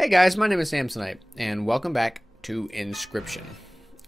Hey guys, my name is Samsonite, and welcome back to Inscryption.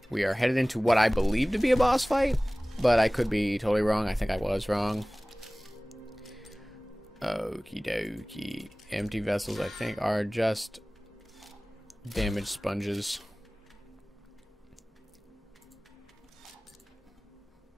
We are headed into what I believe to be a boss fight, but I could be totally wrong. I think I was wrong. Okie dokie. Empty vessels, I think, are just damaged sponges.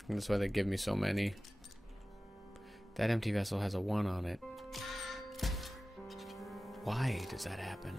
That's why they give me so many. That empty vessel has a 1 on it. Why does that happen?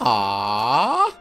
Ah,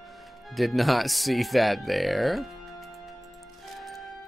did not see that there.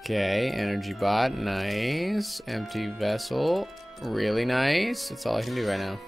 Okay, energy bot, nice. Empty vessel, really nice. That's all I can do right now.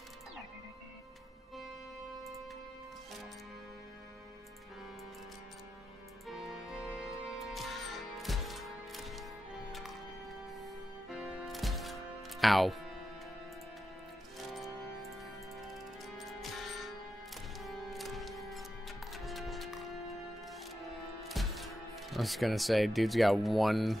Gonna say, dude's got one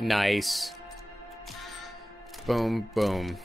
nice. Boom, boom.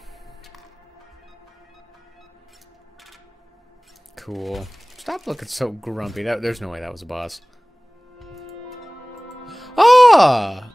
Cool. Stop looking so grumpy. That, there's no way that was a boss. Ah!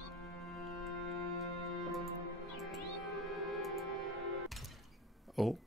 Oh.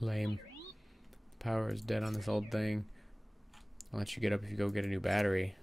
Lame. Power is dead on this old thing. I'll let you get up if you go get a new battery.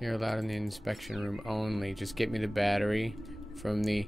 You're allowed in the inspection room only. Just get me the battery from the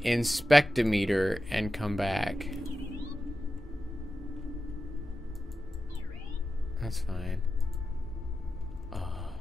inspectometer and come back. That's fine. Oh.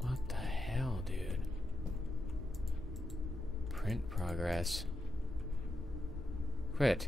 What the hell, dude? Print progress. Quit.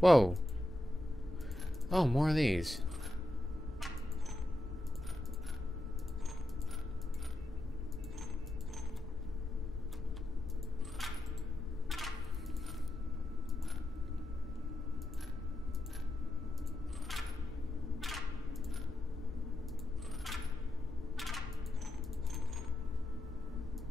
Whoa. Oh, more of these.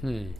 Hmm.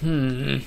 Hmm.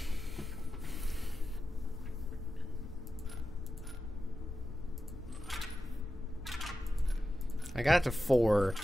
I got it to four.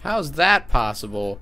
How's that possible?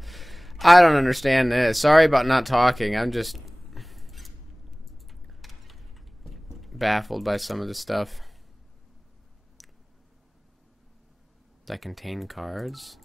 I don't understand this. Sorry about not talking. I'm just baffled by some of the stuff that contain cards.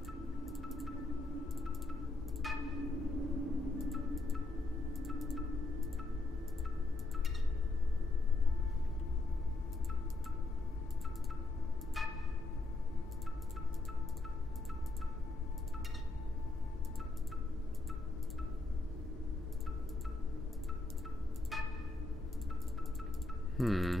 Hmm.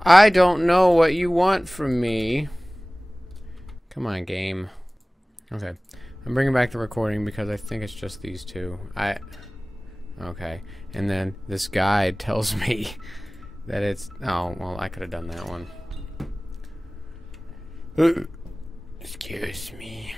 I don't know what you want from me. Come on, game. Okay. I'm bringing back the recording because I think it's just these two. I... Okay. And then this guide tells me that it's... Oh, well, I could have done that one. Excuse me.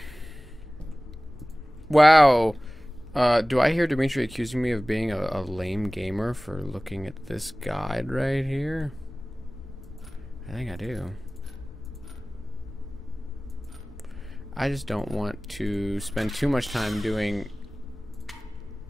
Wow. Uh, do I hear Demitri accusing me of being a, a, lame gamer for looking at this guide right here? I think I do. I just don't want to spend too much time doing...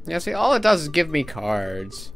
Yeah, see, all it does is give me cards.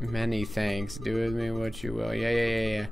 Many thanks. Do with me what you will. Yeah, yeah, yeah,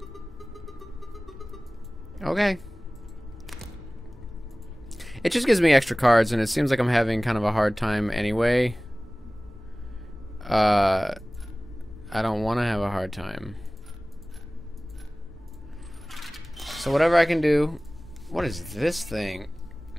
yeah. Okay. It just gives me extra cards, and it seems like I'm having kind of a hard time anyway. Uh, I don't want to have a hard time. So whatever I can do. What is this thing?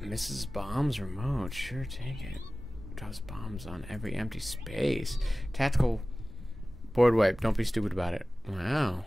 Mrs. Bomb's remote. Sure, take it. Drops bombs on every empty space. Tactical Board wipe. Don't be stupid about it. Wow.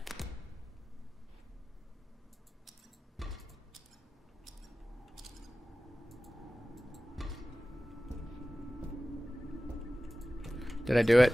Did I do it?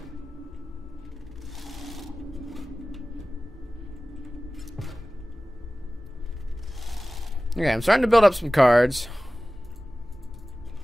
Okay, I'm starting to build up some cards.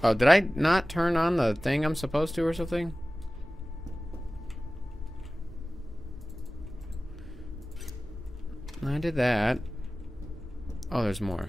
Oh, did I not turn on the thing I'm supposed to or something? I did that. Oh, there's more.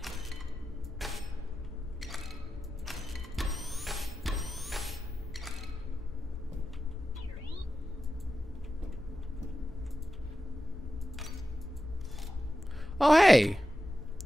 Oh, hey!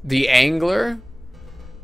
The angler?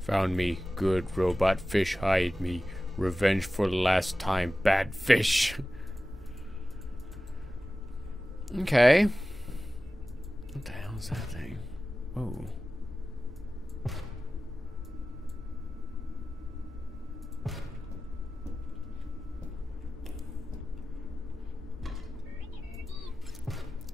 Found me. Good robot fish hide me. Revenge for the last time. Bad fish. okay. What the hell's that thing? Whoa.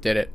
Did it.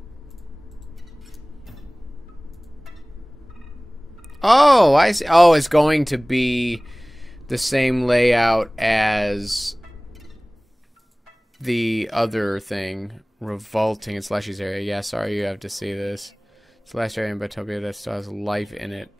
Oh, I see. Oh, it's going to be the same layout as the other thing. Revolting in Leshy's area. Yeah, sorry you have to see this. It's the last area in Botopia that still has life in it.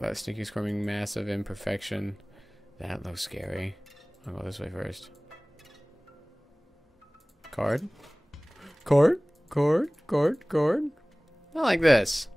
That stinky, squirming mass of imperfection. That looks scary. I'll go this way first. Card? Card? Card? Card? Card? Not like this.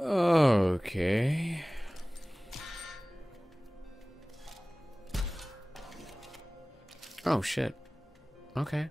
Okay. Oh, shit. Okay.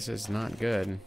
This is not good.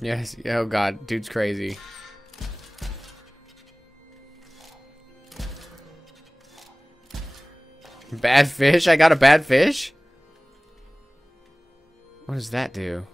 Yes. Oh god, dude's crazy. Bad fish? I got a bad fish? What does that do?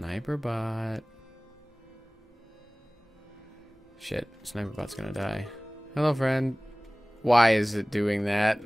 Sniper bot. Shit, sniper bot's gonna die. Hello, friend. Why is it doing that?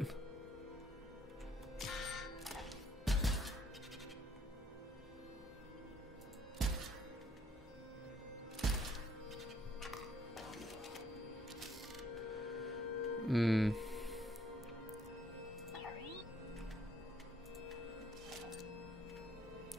Hmm.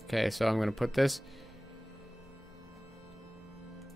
Okay, so I'm to put this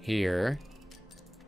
here.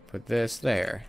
Put this there.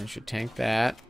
I should tank that.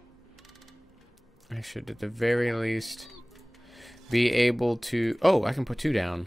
I should at the very least be able to... Oh, I can put two down.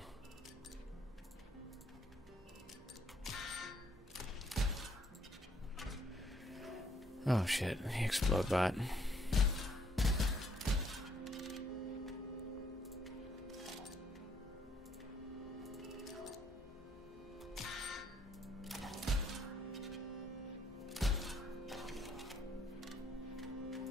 Oh shit, the explode bot.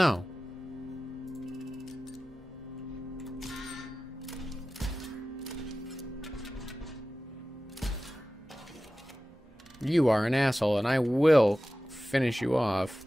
No. You are an asshole, and I will finish you off.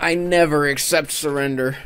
I never accept surrender.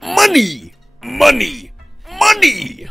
Money! Money! Money!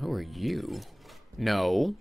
Who are you? No.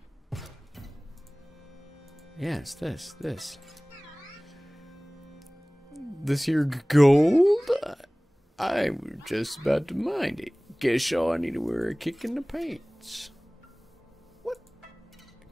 Yes, this, this. This here gold? I was just about to mind it. Guess all I need to wear a kick in the pants.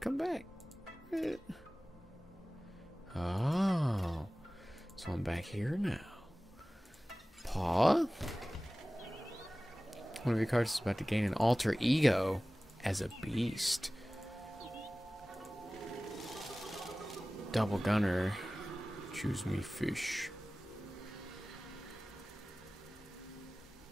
Come back. Oh. So I'm back here now. Paw? One of your cards is about to gain an alter ego as a beast. Double gunner. Choose me fish.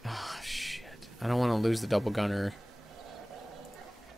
Oh, shit. I don't want to lose the double gunner.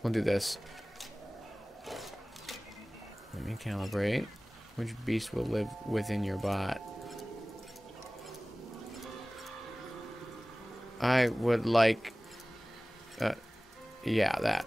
We'll do this. Let me calibrate. Which beast will live within your bot? I would like... Uh, yeah, that.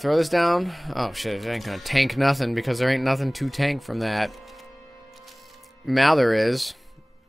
Throw this down. Oh shit, it ain't gonna tank nothing because there ain't nothing to tank from that. Now there is.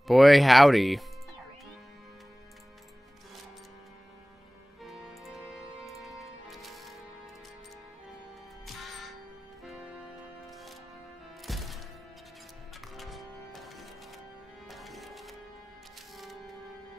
Boy, howdy.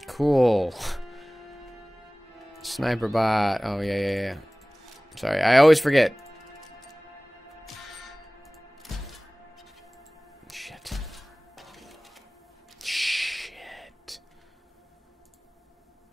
Cool. Sniper bot. Oh, yeah, yeah, yeah. Sorry, I always forget. Shit. Shit.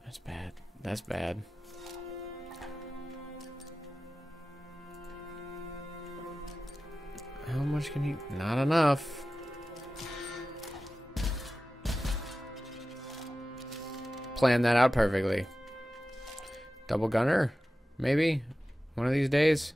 That's bad. That's bad. How much can he... Not enough. Plan that out perfectly. Double gunner? Maybe? One of these days?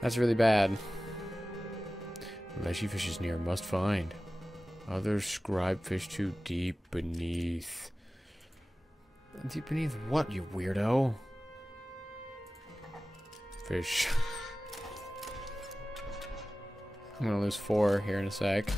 That's really bad. Leshy fish is near. Must find. Other scribe fish too deep beneath. Deep beneath what, you weirdo? Fish. I'm gonna lose four here in a sec.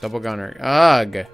Double gunner. Ugh!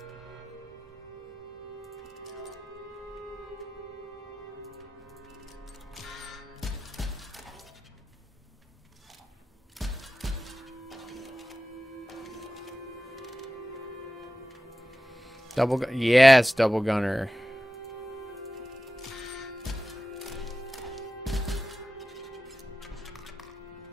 Double. Yes, double gunner.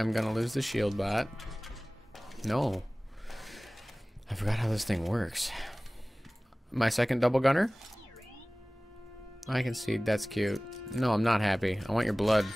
I'm gonna lose the shield bot. No. I forgot how this thing works. My second double gunner? I can see. That's cute. No, I'm not happy. I want your blood.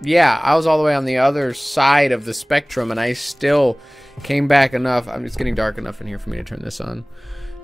Yeah, I was all the way on the other side of the spectrum, and I still came back enough. I'm just getting dark enough in here for me to turn this on.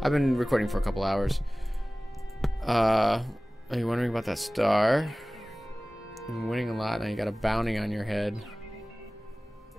I've been recording for a couple hours. Uh, Oh, are you wondering about that star? I'm winning a lot, now you got a bounty on your head.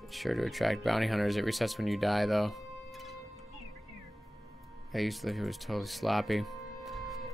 Sure to attract bounty hunters. It resets when you die, though. I used to live here was totally sloppy.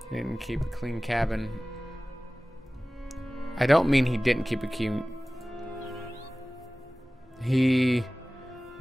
He didn't keep a clean cabin. I don't mean he didn't keep a key. He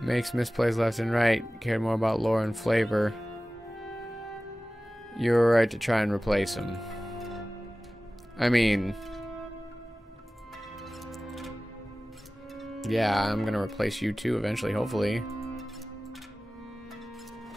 makes misplays left and right. Cared more about lore and flavor. You're right to try and replace him. I mean... Yeah, I'm gonna replace you too eventually, hopefully.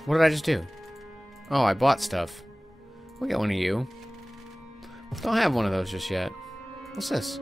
What did I just do? Oh, I bought stuff. We'll get one of you. Don't have one of those just yet. What's this?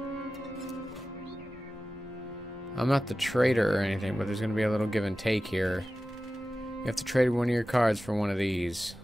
I'm not the trader or anything, but there's going to be a little give and take here. You have to trade one of your cards for one of these.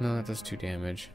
No, that does two damage.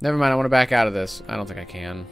Never mind, I want to back out of this. I don't think I can.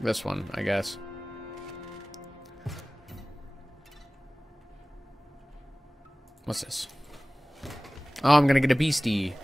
This one, I guess. What's this? Oh, I'm gonna get a beastie.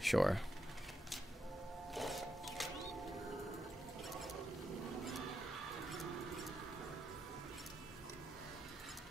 Sure.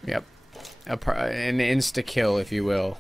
Yep. A, an insta-kill, if you will.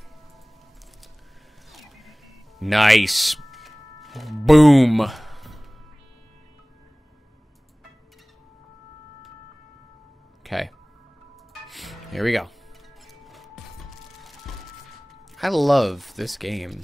Nice. Boom. Okay. Here we go. I love this game.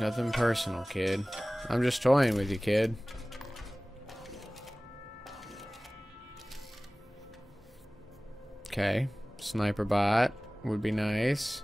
Nothing personal, kid. I'm just toying with you, kid. Okay. Sniper bot would be nice.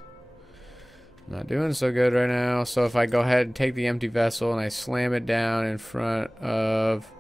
Not doing so good right now. So if I go ahead and take the empty vessel and I slam it down in front of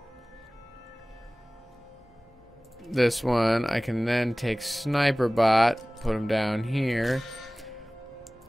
this one, I can then take Sniper Bot, put him down here,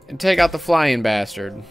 and take out the flying bastard.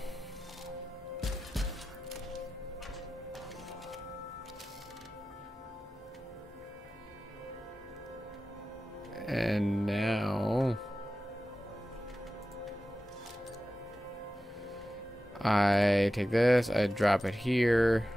Take this, I drop it here.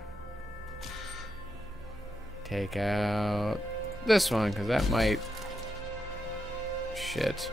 Take out this one, because that might... Shit.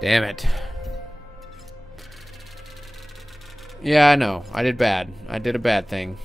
Damn it. Yeah, I know. I did bad. I did a bad thing.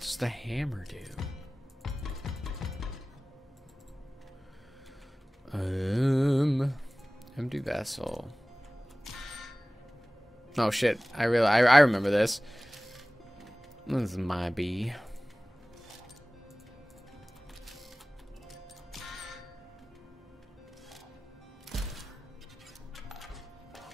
What's the hammer do? Um, empty vessel. Oh shit! I really, I, I remember this. This is my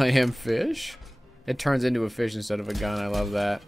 I am fish? It turns into a fish instead of a gun. I love that.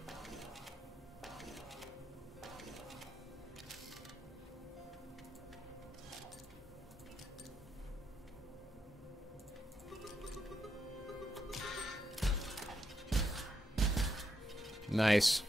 Nice.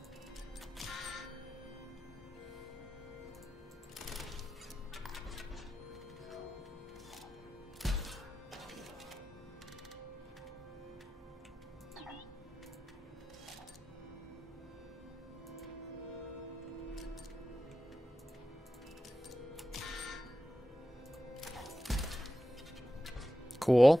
Cool.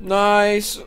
Nice.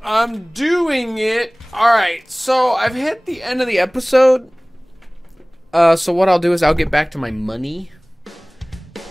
I'm doing it. Alright, so I've hit the end of the episode. Uh, so what I'll do is I'll get back to my money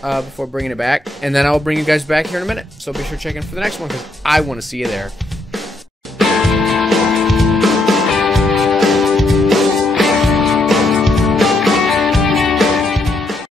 uh, before bringing it back. And then I'll bring you guys back here in a minute. So be sure to check in for the next one because I want to see you there.